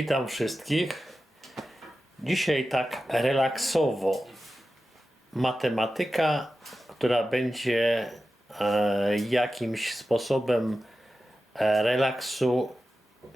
Witam wszystkich. Dzisiaj tak relaksowo. Matematyka, która będzie e, jakimś sposobem e, relaksu,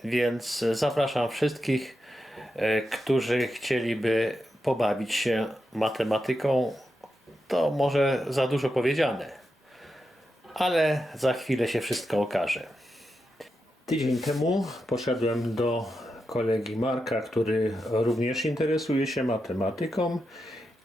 więc zapraszam wszystkich, e, którzy chcieliby pobawić się matematyką. To może za dużo powiedziane, ale za chwilę się wszystko okaże. Tydzień temu poszedłem do kolegi Marka, który również interesuje się matematyką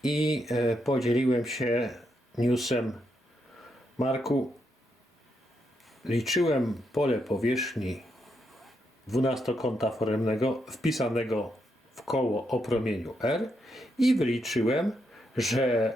i e, podzieliłem się newsem. Marku, liczyłem pole powierzchni dwunastokąta foremnego wpisanego w koło o promieniu R i wyliczyłem, że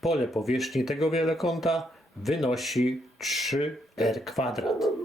pole powierzchni tego wielokąta wynosi 3R kwadrat.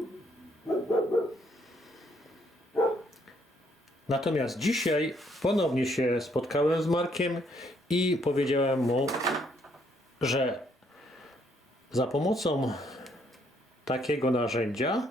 Natomiast dzisiaj ponownie się spotkałem z Markiem i powiedziałem mu, że za pomocą takiego narzędzia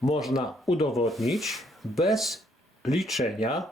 można udowodnić bez liczenia,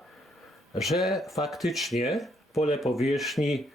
że faktycznie pole powierzchni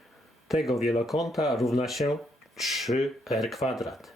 tego wielokąta równa się 3r kwadrat.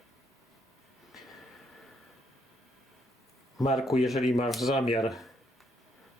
Marku, jeżeli masz zamiar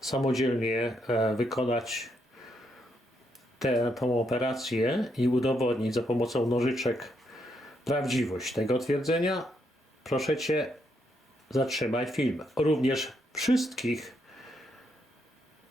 samodzielnie e, wykonać tę operację i udowodnić za pomocą nożyczek prawdziwość tego twierdzenia, proszę Cię, zatrzymaj film. Również wszystkich,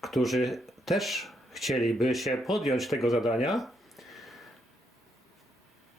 którzy też chcieliby się podjąć tego zadania,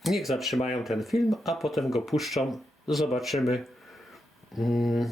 niech zatrzymają ten film, a potem go puszczą. Zobaczymy, mm,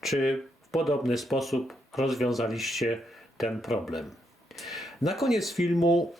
czy podobny sposób rozwiązaliście ten problem. Na koniec filmu,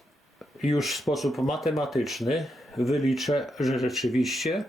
już w sposób matematyczny, wyliczę, że rzeczywiście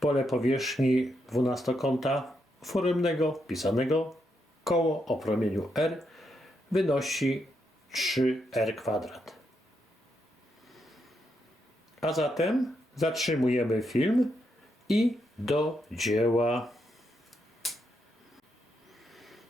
pole powierzchni dwunastokąta foremnego pisanego koło o promieniu r wynosi 3r kwadrat. A zatem zatrzymujemy film i do dzieła.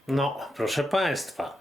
No, proszę Państwa,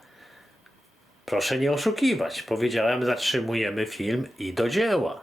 proszę nie oszukiwać. Powiedziałem, zatrzymujemy film i do dzieła.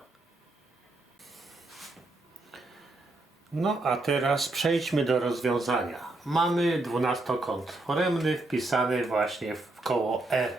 No, a teraz przejdźmy do rozwiązania. Mamy dwunastokąt foremny wpisany właśnie w koło R.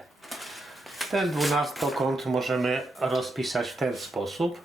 Ten dwunastokąt możemy rozpisać w ten sposób,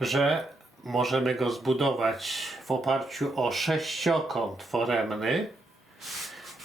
że możemy go zbudować w oparciu o sześciokąt foremny,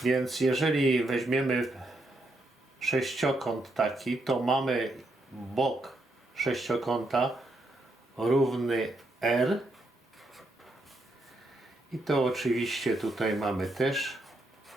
więc jeżeli weźmiemy sześciokąt taki, to mamy bok sześciokąta równy R. I to oczywiście tutaj mamy też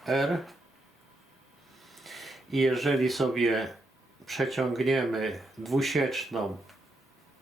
R. I jeżeli sobie przeciągniemy dwusieczną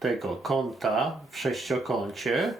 tego kąta w sześciokącie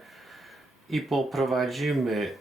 i poprowadzimy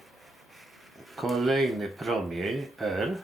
kolejny promień R,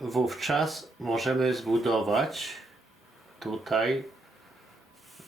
wówczas możemy zbudować tutaj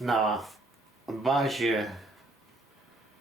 na bazie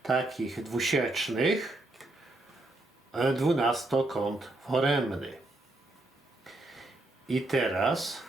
takich dwusiecznych dwunastokąt foremny. I teraz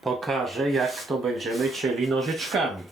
pokażę, jak to będziemy cieli nożyczkami.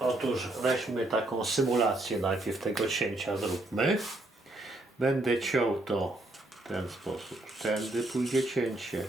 Otóż weźmy taką symulację najpierw tego cięcia zróbmy. Będę ciął to w ten sposób. Tędy pójdzie cięcie.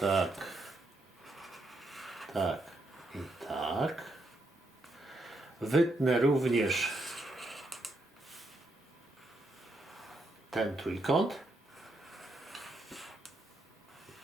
Tak. Tak. I tak. Wytnę również ten trójkąt.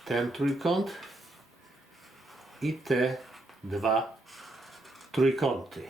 Ten trójkąt. I te dwa trójkąty.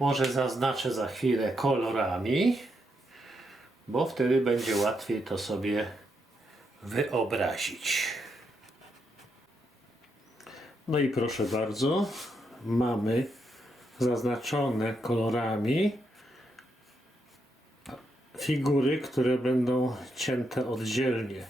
Może zaznaczę za chwilę kolorami, bo wtedy będzie łatwiej to sobie wyobrazić. No i proszę bardzo, mamy zaznaczone kolorami figury, które będą cięte oddzielnie.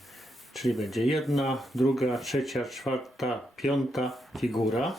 Czyli będzie jedna, druga, trzecia, czwarta, piąta figura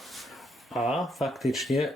a faktycznie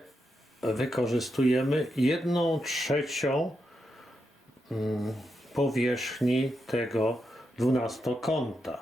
wykorzystujemy jedną trzecią mm, powierzchni tego dwunastokąta.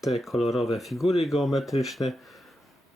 Te kolorowe figury geometryczne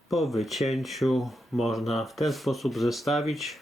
po wycięciu można w ten sposób zestawić,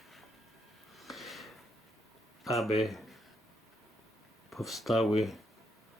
aby powstały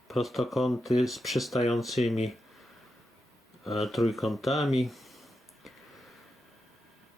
prostokąty z przystającymi trójkątami.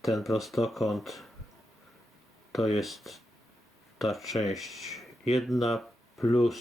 Ten prostokąt to jest ta część jedna plus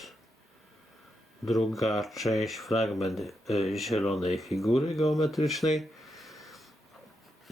druga część fragment e, zielonej figury geometrycznej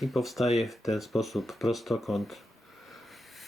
i powstaje w ten sposób prostokąt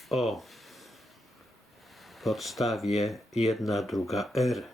o podstawie 1 druga r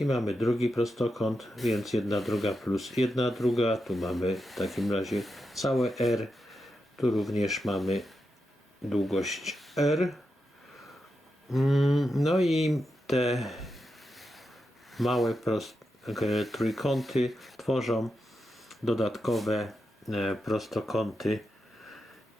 i mamy drugi prostokąt, więc 1 druga plus 1 druga. Tu mamy w takim razie całe r. Tu również mamy długość r. Mm, No i te małe prost, e, trójkąty tworzą dodatkowe e, prostokąty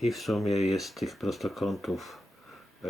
i w sumie jest tych prostokątów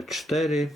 4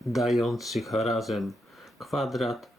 dających razem kwadrat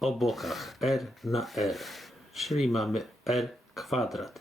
o bokach r na r, czyli mamy r kwadrat.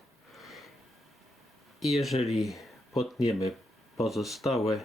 I jeżeli potniemy pozostałe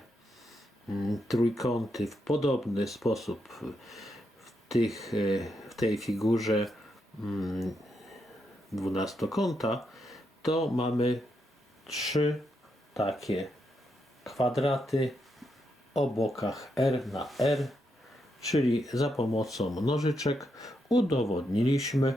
mm, trójkąty w podobny sposób w, tych, e, w tej figurze mm, dwunastokąta, to mamy trzy takie kwadraty o bokach R na R, czyli za pomocą nożyczek udowodniliśmy,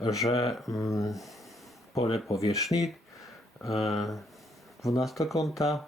że mm, pole powierzchni e, dwunastokąta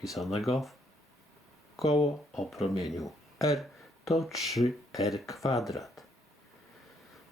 pisanego w koło o promieniu R to 3R kwadrat.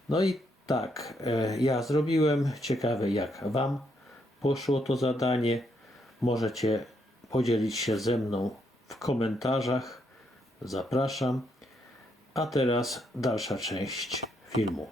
No i tak, e, ja zrobiłem. Ciekawe jak Wam poszło to zadanie. Możecie podzielić się ze mną w komentarzach. Zapraszam. A teraz dalsza część filmu.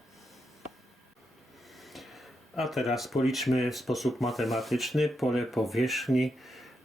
A teraz policzmy w sposób matematyczny pole powierzchni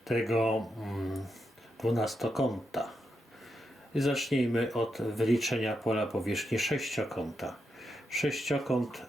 tego mm, dwunastokąta. Zacznijmy od wyliczenia pola powierzchni sześciokąta. Sześciokąt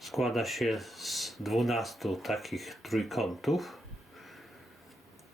składa się z 12 takich trójkątów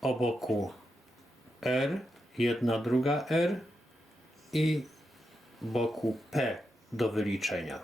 o boku R, jedna druga R i boku P do wyliczenia.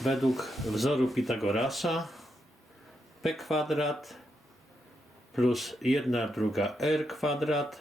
Według wzoru Pitagorasa P kwadrat plus jedna druga R kwadrat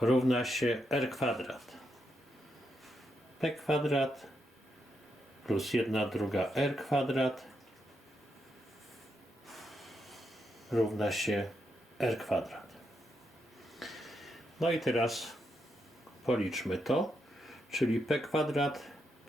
równa się R kwadrat. P kwadrat plus jedna druga R kwadrat równa się R kwadrat. No i teraz policzmy to, czyli P kwadrat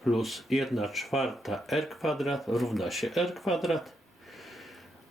plus 1 czwarta R kwadrat równa się R kwadrat,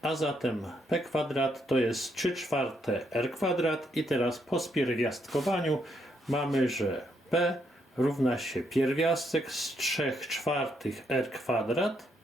a zatem P kwadrat to jest 3 czwarte R kwadrat i teraz po spierwiastkowaniu mamy, że P równa się pierwiastek z 3 czwartych R kwadrat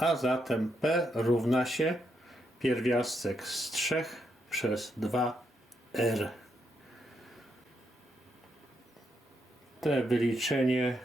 a zatem P równa się pierwiastek z 3 przez 2R. Te wyliczenie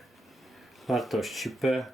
wartości P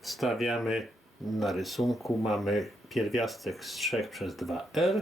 wstawiamy na rysunku. Mamy pierwiastek z 3 przez 2R.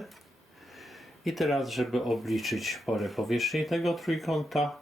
I teraz, żeby obliczyć pole powierzchni tego trójkąta,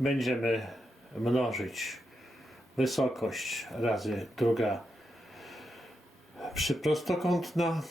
będziemy mnożyć wysokość razy druga przyprostokątna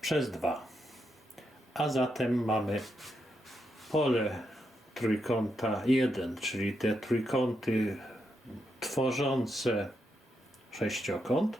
przez 2. A zatem mamy pole trójkąta 1, czyli te trójkąty tworzące sześciokąt.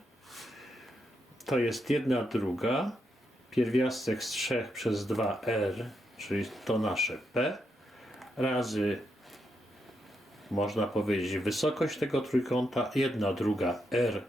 To jest jedna druga, pierwiastek z 3 przez 2r, czyli to nasze p, razy można powiedzieć wysokość tego trójkąta, jedna druga r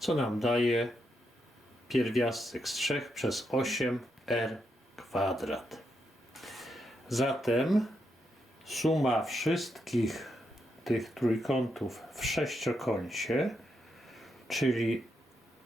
co nam daje pierwiastek z 3 przez 8r kwadrat. Zatem suma wszystkich tych trójkątów w sześciokącie, czyli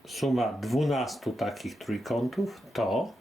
suma 12 takich trójkątów to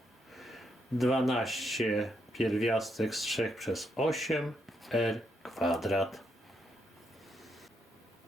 12 pierwiastek z 3 przez 8 r kwadrat.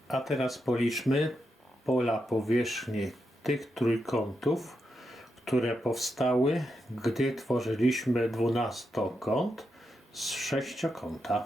A teraz policzmy pola powierzchni tych trójkątów, które powstały, gdy tworzyliśmy dwunastokąt z sześciokąta.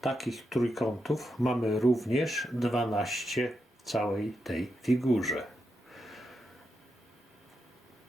Takich trójkątów mamy również 12 w całej tej figurze.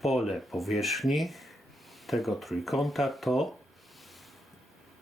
Pole powierzchni tego trójkąta to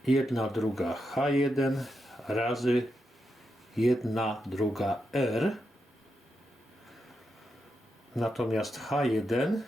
1 druga H1 razy 1 druga R. Natomiast H1,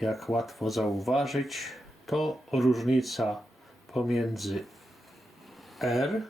jak łatwo zauważyć, to różnica pomiędzy R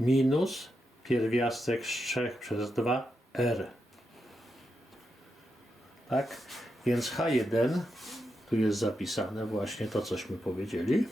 minus pierwiastek z 3 przez 2 R. Tak? Więc H1, tu jest zapisane właśnie to, cośmy powiedzieli.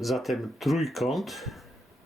Zatem trójkąt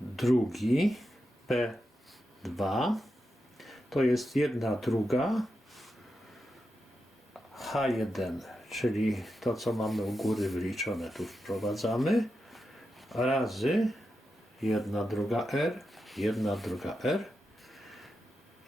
drugi P2 to jest jedna druga. H1, czyli to, co mamy u góry wyliczone, tu wprowadzamy, razy jedna druga R, jedna druga R.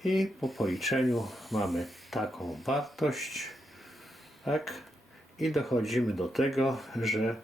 I po policzeniu mamy taką wartość, tak, i dochodzimy do tego, że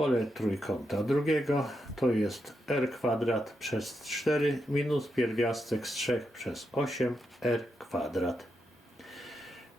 pole trójkąta drugiego to jest r kwadrat przez 4 minus pierwiastek z 3 przez 8 r kwadrat.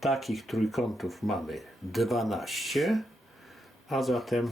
Takich trójkątów mamy 12, a zatem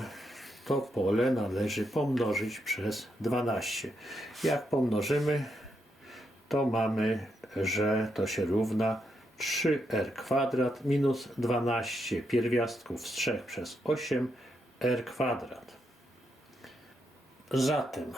to pole należy pomnożyć przez 12. Jak pomnożymy, to mamy, że to się równa 3r kwadrat minus 12 pierwiastków z 3 przez 8 r kwadrat. Zatem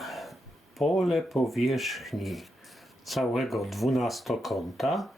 pole powierzchni całego dwunastokąta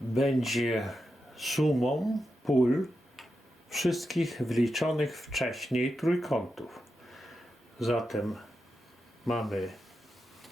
będzie sumą pól wszystkich wliczonych wcześniej trójkątów. Zatem mamy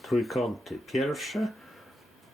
trójkąty pierwsze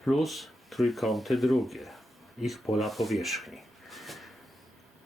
plus trójkąty drugie, ich pola powierzchni.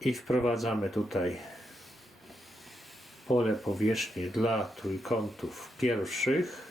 I wprowadzamy tutaj pole powierzchni dla trójkątów pierwszych.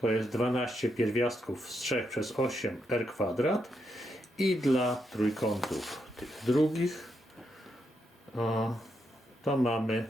To jest 12 pierwiastków z 3 przez 8 r kwadrat. I dla trójkątów tych drugich to mamy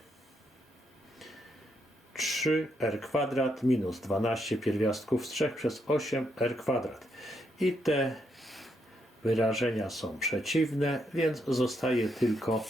3r kwadrat minus 12 pierwiastków z 3 przez 8 r kwadrat. I te wyrażenia są przeciwne, więc zostaje tylko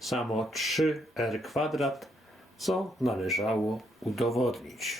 samo 3r kwadrat co należało udowodnić.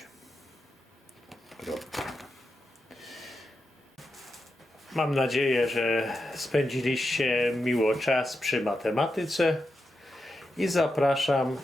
Mam nadzieję, że spędziliście miło czas przy matematyce i zapraszam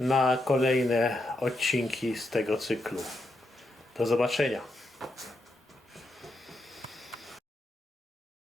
na kolejne odcinki z tego cyklu. Do zobaczenia.